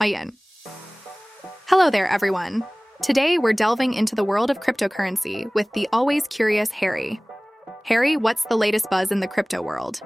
Ayan. Hello there, everyone. Today, we're delving into the world of cryptocurrency with the always curious Harry. Harry, what's the latest buzz in the crypto world?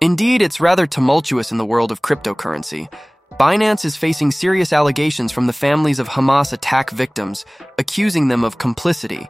Indeed, it's rather tumultuous in the world of cryptocurrency. Binance is facing serious allegations from the families of Hamas attack victims, accusing them of complicity.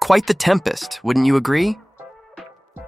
Quite the tempest, wouldn't you agree?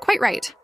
Quite right.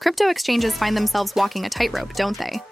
Crypto exchanges find themselves walking a tightrope, don't they?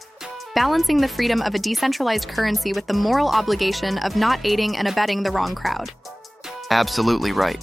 Balancing the freedom of a decentralized currency with the moral obligation of not aiding and abetting the wrong crowd. Absolutely right.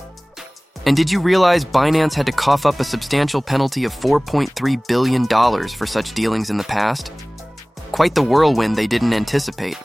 And did you realize Binance had to cough up a substantial penalty of $4.3 billion for such dealings in the past? Quite the whirlwind they didn't anticipate.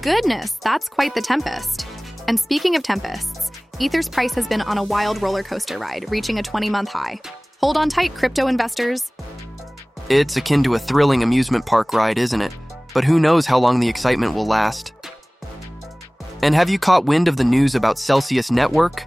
Goodness, that's quite the tempest. And speaking of tempests, Ether's price has been on a wild roller coaster ride, reaching a 20 month high. Hold on tight, crypto investors. It's akin to a thrilling amusement park ride, isn't it? But who knows how long the excitement will last. And have you caught wind of the news about Celsius Network?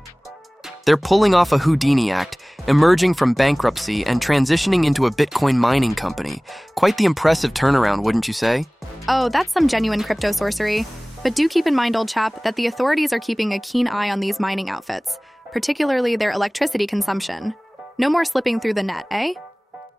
They're pulling off a Houdini act, emerging from bankruptcy and transitioning into a Bitcoin mining company. Quite the impressive turnaround, wouldn't you say? Oh, that's some genuine crypto sorcery. But do keep in mind, old chap, that the authorities are keeping a keen eye on these mining outfits, particularly their electricity consumption. No more slipping through the net, eh?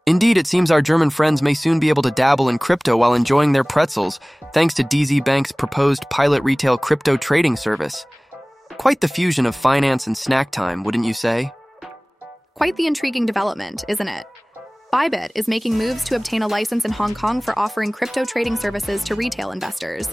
Indeed, it seems our German friends may soon be able to dabble in crypto while enjoying their pretzels, thanks to DZ Bank's proposed pilot retail crypto trading service. Quite the fusion of finance and snack time, wouldn't you say? Quite the intriguing development, isn't it? Bybit is making moves to obtain a license in Hong Kong for offering crypto trading services to retail investors.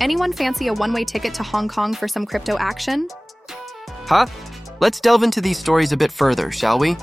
Anyone fancy a one way ticket to Hong Kong for some crypto action? Huh? Let's delve into these stories a bit further, shall we?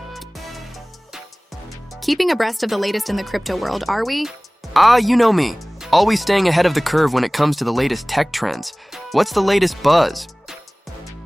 Keeping abreast of the latest in the crypto world, are we? Ah, you know me. Always staying ahead of the curve when it comes to the latest tech trends. What's the latest buzz?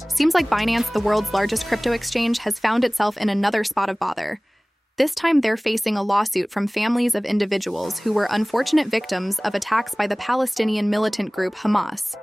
Seems like Binance, the world's largest crypto exchange, has found itself in another spot of bother. This time, they're facing a lawsuit from families of individuals who were unfortunate victims of attacks by the Palestinian militant group Hamas.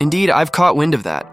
Indeed, I've caught wind of that.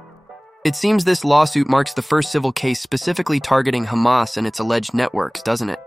It seems this lawsuit marks the first civil case specifically targeting Hamas and its alleged networks, doesn't it?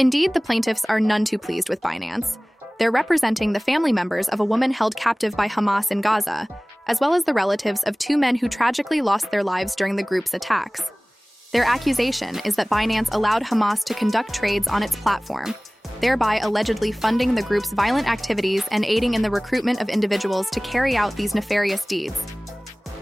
Indeed, the plaintiffs are none too pleased with Binance. They're representing the family members of a woman held captive by Hamas in Gaza, as well as the relatives of two men who tragically lost their lives during the group's attacks. Their accusation is that Binance allowed Hamas to conduct trades on its platform, thereby allegedly funding the group's violent activities and aiding in the recruitment of individuals to carry out these nefarious deeds.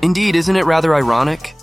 Indeed, isn't it rather ironic?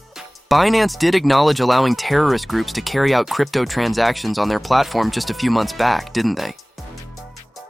Binance did acknowledge allowing terrorist groups to carry out crypto transactions on their platform just a few months back, didn't they?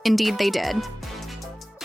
Indeed, they did.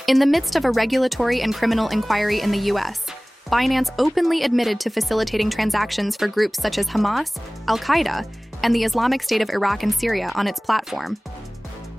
In the midst of a regulatory and criminal inquiry in the US, Binance openly admitted to facilitating transactions for groups such as Hamas, Al Qaeda, and the Islamic State of Iraq and Syria on its platform.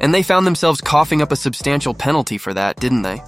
And they found themselves coughing up a substantial penalty for that, didn't they?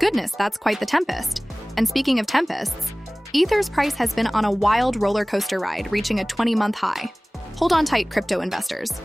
Goodness, that's quite the tempest. And speaking of tempests, Ether's price has been on a wild roller coaster ride, reaching a 20 month high. Hold on tight, crypto investors.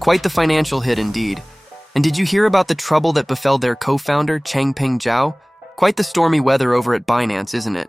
Quite the financial hit indeed. And did you hear about the trouble that befell their co founder, Changpeng Zhao? Quite the stormy weather over at Binance, isn't it?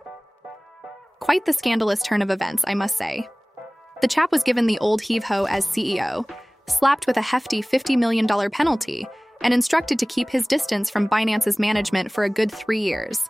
Quite the scandalous turn of events, I must say. The chap was given the old heave ho as CEO, slapped with a hefty $50 million penalty, and instructed to keep his distance from Binance's management for a good three years.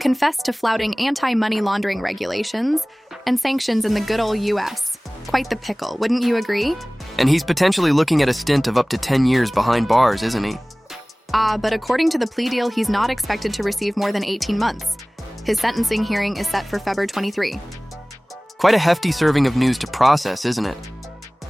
Confessed to flouting anti money laundering regulations and sanctions in the good old US. Quite the pickle, wouldn't you agree? And he's potentially looking at a stint of up to 10 years behind bars, isn't he? Ah, uh, but according to the plea deal, he's not expected to receive more than 18 months. His sentencing hearing is set for February 23. Quite a hefty serving of news to process, isn't it?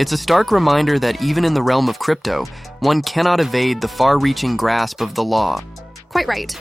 It's a stark reminder that even in the realm of crypto, one cannot evade the far reaching grasp of the law. Quite right.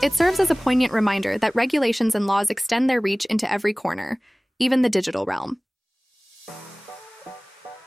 It serves as a poignant reminder that regulations and laws extend their reach into every corner, even the digital realm.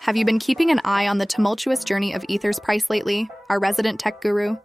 Have you been keeping an eye on the tumultuous journey of Ether's price lately, our resident tech guru?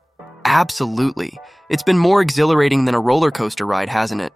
Absolutely. It's been more exhilarating than a roller coaster ride, hasn't it?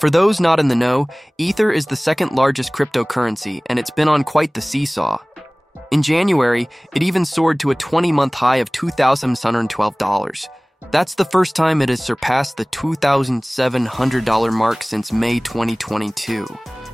For those not in the know, Ether is the second largest cryptocurrency, and it's been on quite the seesaw. In January, it even soared to a 20 month high of $2,712. That's the first time it has surpassed the $2,700 mark since May 2022.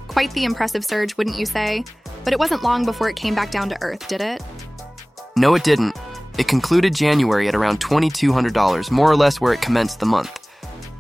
Quite the impressive surge, wouldn't you say? But it wasn't long before it came back down to earth, did it? No, it didn't. It concluded January at around $2,200, more or less where it commenced the month.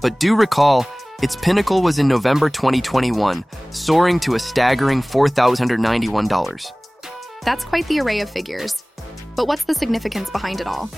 But do recall, its pinnacle was in November 2021, soaring to a staggering $4,091. That's quite the array of figures. But what's the significance behind it all?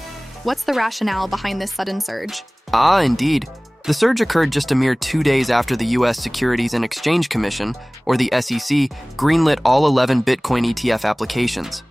What's the rationale behind this sudden surge? Ah, indeed. The surge occurred just a mere two days after the U.S. Securities and Exchange Commission, or the SEC, greenlit all 11 Bitcoin ETF applications.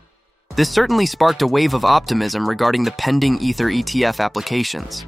This certainly sparked a wave of optimism regarding the pending Ether ETF applications.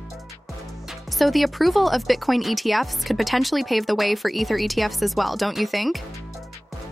So, the approval of Bitcoin ETFs could potentially pave the way for Ether ETFs as well, don't you think?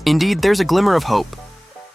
Indeed, there's a glimmer of hope.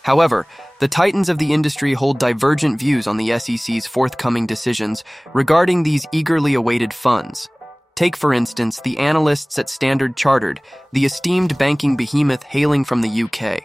However, the titans of the industry hold divergent views on the SEC's forthcoming decisions regarding these eagerly awaited funds. Take, for instance, the analysts at Standard Chartered, the esteemed banking behemoth hailing from the UK.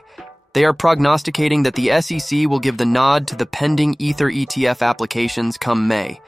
They are prognosticating that the SEC will give the nod to the pending Ether ETF applications come May.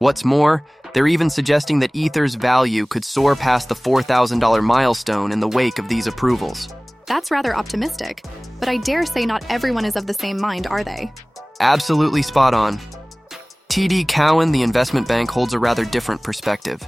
What's more, they're even suggesting that Ether's value could soar past the $4,000 milestone in the wake of these approvals. That's rather optimistic, but I dare say not everyone is of the same mind, are they? Absolutely spot on. TD Cowen, the investment bank, holds a rather different perspective.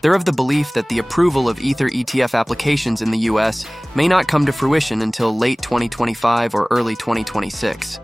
They're of the belief that the approval of Ether ETF applications in the US may not come to fruition until late 2025 or early 2026.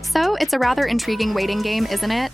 So, it's a rather intriguing waiting game, isn't it?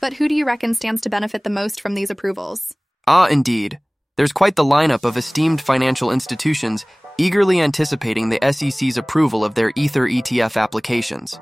But who do you reckon stands to benefit the most from these approvals? Ah, indeed. There's quite the lineup of esteemed financial institutions eagerly anticipating the SEC's approval of their Ether ETF applications.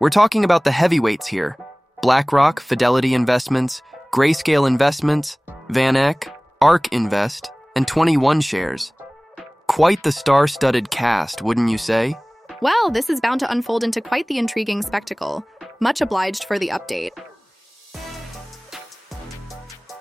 We're talking about the heavyweights here BlackRock, Fidelity Investments, Grayscale Investments, VanEck, ARK Invest, and 21 Shares. Quite the star studded cast, wouldn't you say? Well, this is bound to unfold into quite the intriguing spectacle. Much obliged for the update.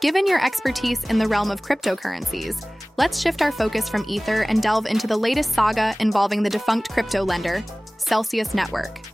Given your expertise in the realm of cryptocurrencies, let's shift our focus from Ether and delve into the latest saga involving the defunct crypto lender, Celsius Network.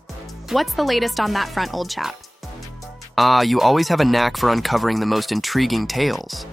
What's the latest on that front, old chap? Ah, you always have a knack for uncovering the most intriguing tales.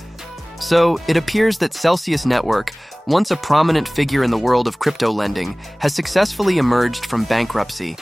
So, it appears that Celsius Network, once a prominent figure in the world of crypto lending, has successfully emerged from bankruptcy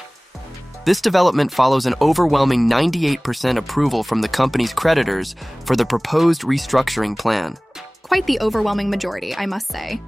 this development follows an overwhelming 98% approval from the company's creditors for the proposed restructuring plan. Quite the overwhelming majority, I must say.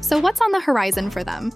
So, what's on the horizon for them?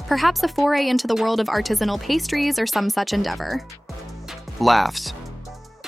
Perhaps a foray into the world of artisanal pastries or some such endeavor. Laughs.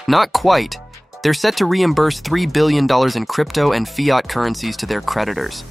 Not quite. They're set to reimburse $3 billion in crypto and fiat currencies to their creditors.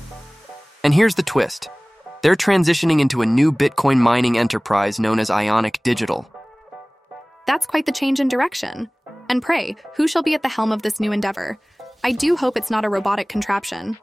And here's the twist they're transitioning into a new Bitcoin mining enterprise known as Ionic Digital. That's quite the change in direction. And pray, who shall be at the helm of this new endeavor? I do hope it's not a robotic contraption.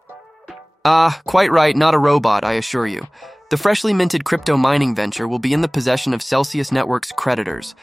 Ah, uh, quite right, not a robot, I assure you. The freshly minted crypto mining venture will be in the possession of Celsius Network's creditors.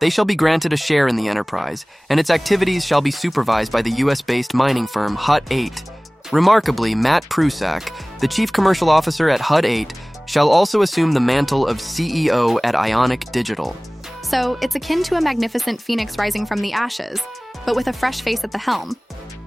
They shall be granted a share in the enterprise, and its activities shall be supervised by the US based mining firm Hut 8. Remarkably, Matt Prusak, the chief commercial officer at Hut 8, shall also assume the mantle of CEO at Ionic Digital. So it's akin to a magnificent phoenix rising from the ashes, but with a fresh face at the helm.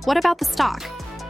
What about the stock?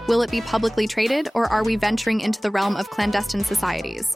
Will it be publicly traded, or are we venturing into the realm of clandestine societies?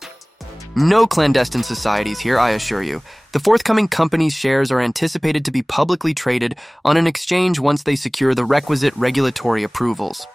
No clandestine societies here, I assure you. The forthcoming company's shares are anticipated to be publicly traded on an exchange once they secure the requisite regulatory approvals.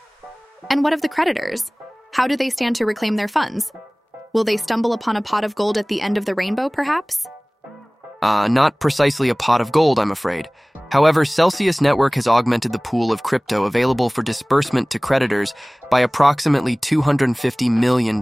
And what of the creditors? How do they stand to reclaim their funds? Will they stumble upon a pot of gold at the end of the rainbow, perhaps? Uh, not precisely a pot of gold, I'm afraid. However, Celsius Network has augmented the pool of crypto available for disbursement to creditors by approximately $250 million.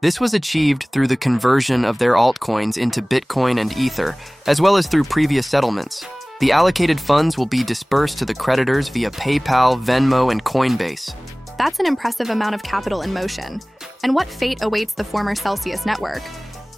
This was achieved through the conversion of their altcoins into Bitcoin and Ether, as well as through previous settlements. The allocated funds will be dispersed to the creditors via PayPal, Venmo, and Coinbase. That's an impressive amount of capital in motion. And what fate awaits the former Celsius network?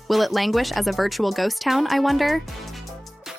Will it languish as a virtual ghost town, I wonder?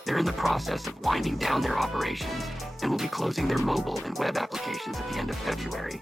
They're in the process of winding down their operations and will be closing their mobile and web applications at the end of February.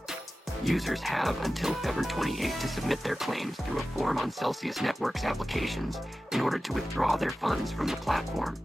Users have until February 28 to submit their claims through a form on Celsius Network's applications in order to withdraw their funds from the platform.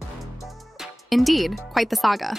Indeed, quite the saga.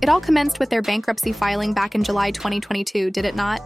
It all commenced with their bankruptcy filing back in July 2022, did it not?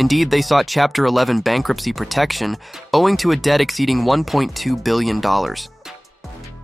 Indeed, they sought Chapter 11 bankruptcy protection owing to a debt exceeding $1.2 billion.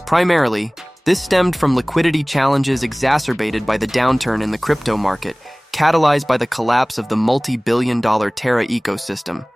Primarily, This stemmed from liquidity challenges exacerbated by the downturn in the crypto market, catalyzed by the collapse of the multi billion dollar Terra ecosystem.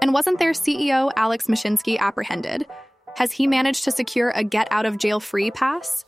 And wasn't their CEO, Alex Mashinsky, apprehended? Has he managed to secure a get out of jail free pass?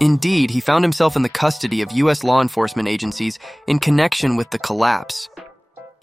Indeed, he found himself in the custody of U.S. law enforcement agencies in connection with the collapse.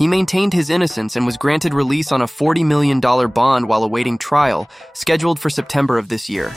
He maintained his innocence and was granted release on a $40 million bond while awaiting trial, scheduled for September of this year.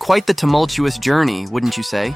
Quite the tumultuous journey, wouldn't you say?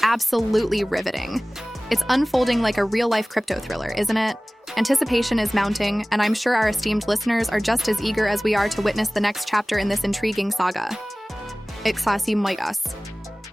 Absolutely riveting. It's unfolding like a real life crypto thriller, isn't it? Anticipation is mounting, and I'm sure our esteemed listeners are just as eager as we are to witness the next chapter in this intriguing saga. Ixasi Moigas.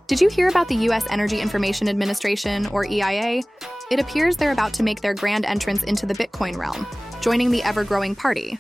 Did you hear about the U.S. Energy Information Administration, or EIA? It appears they're about to make their grand entrance into the Bitcoin realm, joining the ever growing party.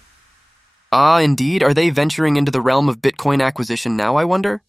Ah, indeed. Are they venturing into the realm of Bitcoin acquisition now, I wonder?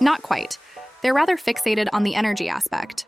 Not quite. They're rather fixated on the energy aspect.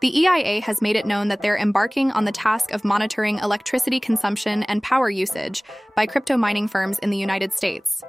The EIA has made it known that they're embarking on the task of monitoring electricity consumption and power usage by crypto mining firms in the United States.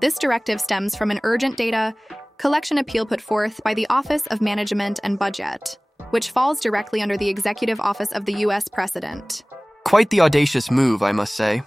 This directive stems from an urgent data collection appeal put forth by the Office of Management and Budget, which falls directly under the Executive Office of the U.S. President. Quite the audacious move, I must say.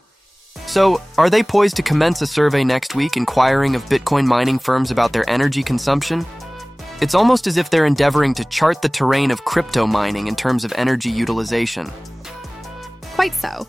So, are they poised to commence a survey next week inquiring of Bitcoin mining firms about their energy consumption? It's almost as if they're endeavoring to chart the terrain of crypto mining in terms of energy utilization. Quite so.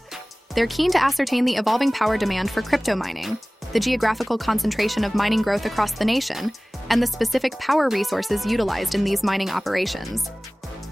They're keen to ascertain the evolving power demand for crypto mining, the geographical concentration of mining growth across the nation, and the specific power resources utilized in these mining operations.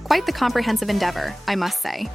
Quite the comprehensive endeavor, I must say.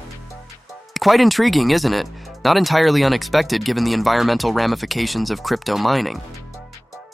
Quite intriguing, isn't it? Not entirely unexpected given the environmental ramifications of crypto mining.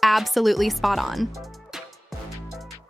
Absolutely spot on.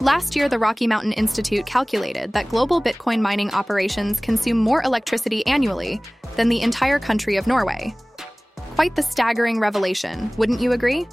Last year, the Rocky Mountain Institute calculated that global Bitcoin mining operations consume more electricity annually than the entire country of Norway. Quite the staggering revelation, wouldn't you agree?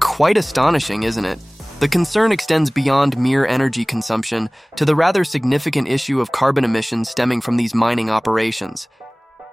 Quite astonishing, isn't it? The concern extends beyond mere energy consumption to the rather significant issue of carbon emissions stemming from these mining operations.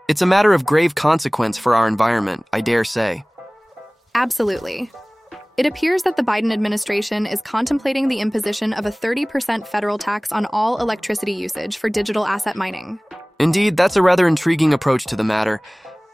It's a matter of grave consequence for our environment, I dare say. Absolutely. It appears that the Biden administration is contemplating the imposition of a 30% federal tax on all electricity usage for digital asset mining. Indeed, that's a rather intriguing approach to the matter.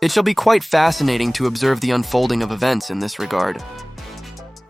It shall be quite fascinating to observe the unfolding of events in this regard.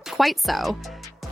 Quite so.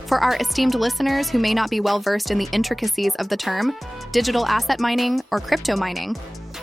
For our esteemed listeners who may not be well versed in the intricacies of the term, digital asset mining or crypto mining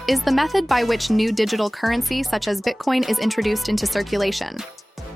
is the method by which new digital currency such as Bitcoin is introduced into circulation.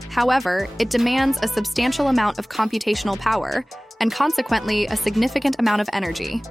However, it demands a substantial amount of computational power and consequently a significant amount of energy.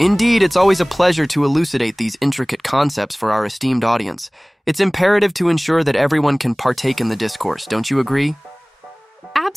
Indeed, it's always a pleasure to elucidate these intricate concepts for our esteemed audience. It's imperative to ensure that everyone can partake in the discourse, don't you agree?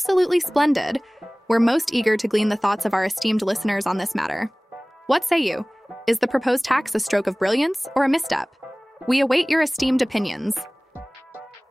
Absolutely splendid. We're most eager to glean the thoughts of our esteemed listeners on this matter. What say you? Is the proposed tax a stroke of brilliance or a misstep? We await your esteemed opinions.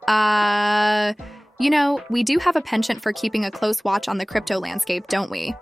Uh, you know, we do have a penchant for keeping a close watch on the crypto landscape, don't we?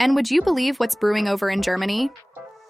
And would you believe what's brewing over in Germany?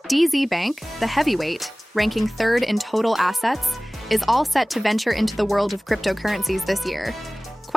DZ Bank, the heavyweight, ranking third in total assets, is all set to venture into the world of cryptocurrencies this year.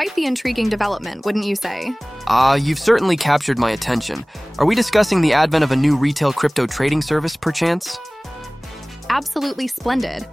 Quite the intriguing development, wouldn't you say? Ah, uh, you've certainly captured my attention. Are we discussing the advent of a new retail crypto trading service, perchance? Absolutely splendid.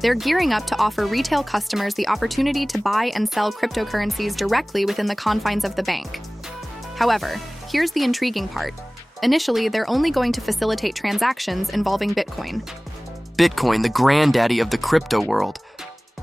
They're gearing up to offer retail customers the opportunity to buy and sell cryptocurrencies directly within the confines of the bank. However, here's the intriguing part. Initially, they're only going to facilitate transactions involving Bitcoin. Bitcoin, the granddaddy of the crypto world.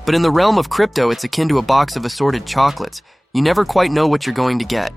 But in the realm of crypto, it's akin to a box of assorted chocolates. You never quite know what you're going to get.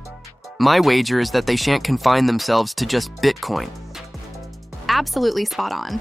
My wager is that they shan't confine themselves to just Bitcoin. Absolutely spot on.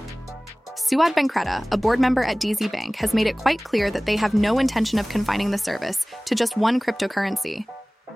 Souad Benkredda, a board member at DZ Bank, has made it quite clear that they have no intention of confining the service to just one cryptocurrency.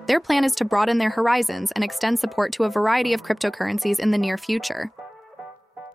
Their plan is to broaden their horizons and extend support to a variety of cryptocurrencies in the near future.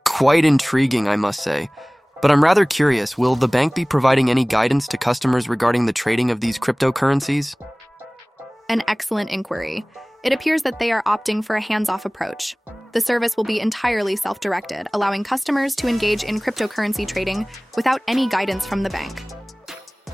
Quite intriguing, I must say. But I'm rather curious will the bank be providing any guidance to customers regarding the trading of these cryptocurrencies? An excellent inquiry. It appears that they are opting for a hands off approach. The service will be entirely self directed, allowing customers to engage in cryptocurrency trading without any guidance from the bank.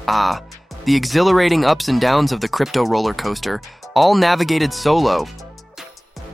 Ah, the exhilarating ups and downs of the crypto roller coaster all navigated solo.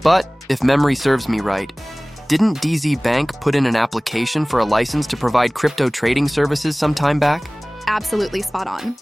But, if memory serves me right, didn't DZ Bank put in an application for a license to provide crypto trading services some time back? Absolutely spot on.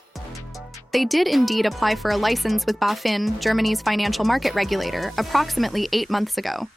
They did indeed apply for a license with BaFin, Germany's financial market regulator, approximately eight months ago.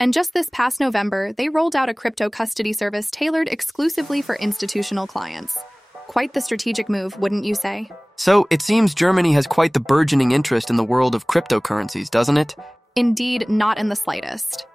And just this past November, they rolled out a crypto custody service tailored exclusively for institutional clients. Quite the strategic move, wouldn't you say? So, it seems Germany has quite the burgeoning interest in the world of cryptocurrencies, doesn't it? Indeed, not in the slightest.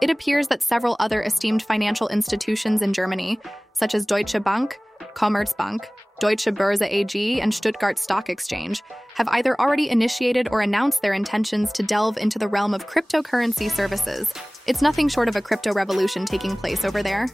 It appears that several other esteemed financial institutions in Germany, such as Deutsche Bank, Commerzbank, Deutsche Börse AG, and Stuttgart Stock Exchange, have either already initiated or announced their intentions to delve into the realm of cryptocurrency services. It's nothing short of a crypto revolution taking place over there.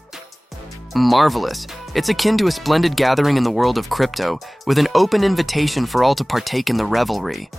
Marvelous. It's akin to a splendid gathering in the world of crypto, with an open invitation for all to partake in the revelry.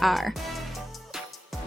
R.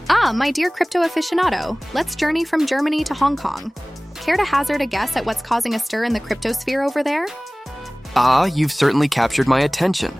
Ah, my dear crypto aficionado, let's journey from Germany to Hong Kong. Care to hazard a guess at what's causing a stir in the crypto sphere over there? Ah, you've certainly captured my attention.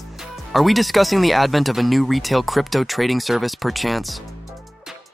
Are we discussing the advent of a new retail crypto trading service, perchance?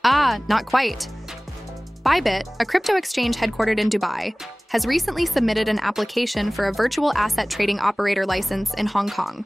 Ah, not quite. Bybit, a crypto exchange headquartered in Dubai, has recently submitted an application for a virtual asset trading operator license in Hong Kong.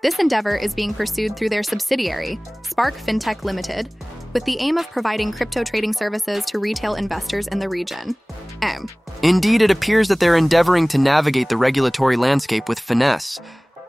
This endeavor is being pursued through their subsidiary, Spark FinTech Limited, with the aim of providing crypto trading services to retail investors in the region. M. Indeed, it appears that they're endeavoring to navigate the regulatory landscape with finesse.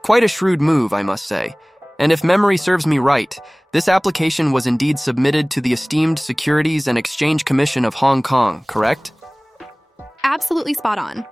Quite a shrewd move, I must say. And if memory serves me right, this application was indeed submitted to the esteemed Securities and Exchange Commission of Hong Kong, correct? Absolutely spot on.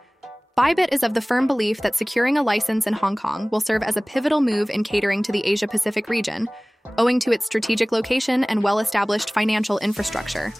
Bybit is of the firm belief that securing a license in Hong Kong will serve as a pivotal move in catering to the Asia Pacific region, owing to its strategic location and well established financial infrastructure.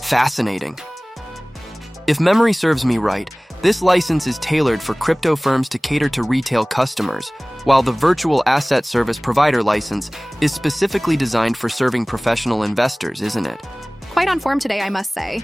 Fascinating. If memory serves me right, this license is tailored for crypto firms to cater to retail customers, while the virtual asset service provider license is specifically designed for serving professional investors, isn't it? Quite on form today, I must say.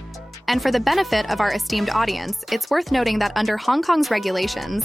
And for the benefit of our esteemed audience, it's worth noting that under Hong Kong's regulations,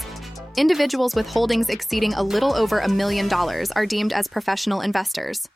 individuals with holdings exceeding a little over a million dollars are deemed as professional investors.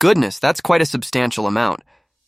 Goodness, that's quite a substantial amount.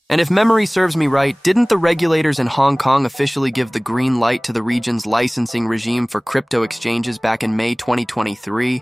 And if memory serves me right, didn't the regulators in Hong Kong officially give the green light to the region's licensing regime for crypto exchanges back in May 2023,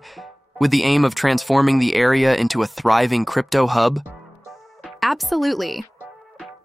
with the aim of transforming the area into a thriving crypto hub? Absolutely.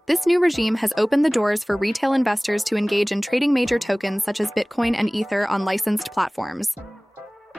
This new regime has opened the doors for retail investors to engage in trading major tokens such as Bitcoin and Ether on licensed platforms.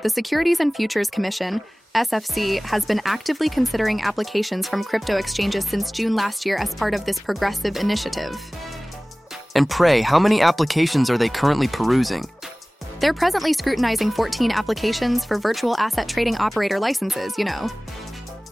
The Securities and Futures Commission, SFC, has been actively considering applications from crypto exchanges since June last year as part of this progressive initiative. And pray, how many applications are they currently perusing? They're presently scrutinizing 14 applications for virtual asset trading operator licenses, you know.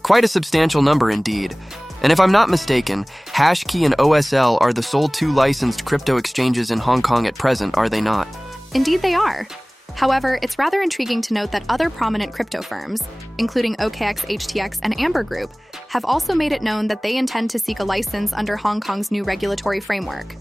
Quite a substantial number indeed. And if I'm not mistaken, Hashkey and OSL are the sole two licensed crypto exchanges in Hong Kong at present, are they not? Indeed, they are. However, it's rather intriguing to note that other prominent crypto firms, including OKX, HTX, and Amber Group, have also made it known that they intend to seek a license under Hong Kong's new regulatory framework.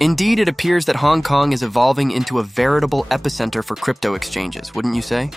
Indeed, it appears that Hong Kong is evolving into a veritable epicenter for crypto exchanges, wouldn't you say?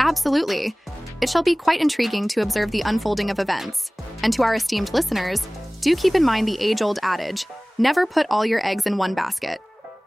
Absolutely. It shall be quite intriguing to observe the unfolding of events. And to our esteemed listeners, do keep in mind the age old adage never put all your eggs in one basket.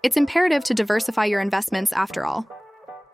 It's imperative to diversify your investments after all.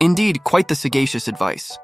Indeed, quite the sagacious advice.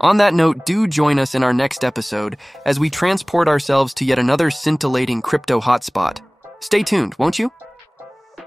On that note, do join us in our next episode as we transport ourselves to yet another scintillating crypto hotspot. Stay tuned, won't you?